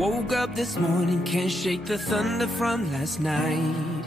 woke up this morning, can't shake the thunder from last night.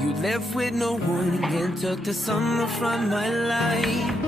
You left with no warning and took the summer from my life.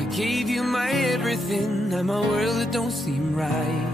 I gave you my everything, now my world it don't seem right.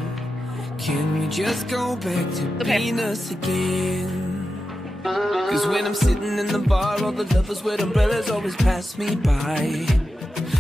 Can we just go back to being us again? Cause when I'm sitting in the bar, all the lovers with umbrellas always pass me by.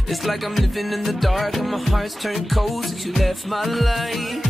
It's like I'm living in the dark and my heart's turned cold since you left my life.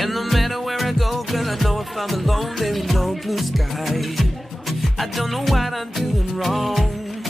And no matter where I go, girl, I know if I'm alone, there ain't no blue sky. I don't know what I'm doing wrong.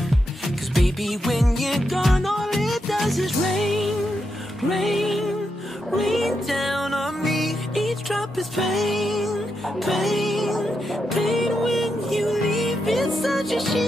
Cause baby, when you're gone, all it does is rain, rain, rain down on me. Each drop is pain, pain, pain. When you leave, it's such a shame.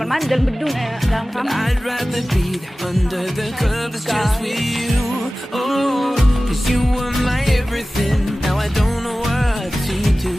the arms of someone new. Bukan kamar dalam gedung. Eh, dalam kamar. I'd rather be under the covers just with you. Oh, cause you were my everything. Now I don't know what to do.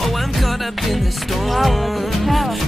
Oh, I'm caught up in the storm.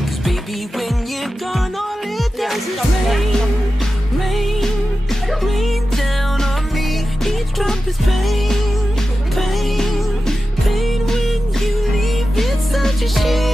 Cause baby, when you're gone, all it does is rain, rain, rain down on me. Each drop is pain, pain, pain. When you leave, it's such a shame.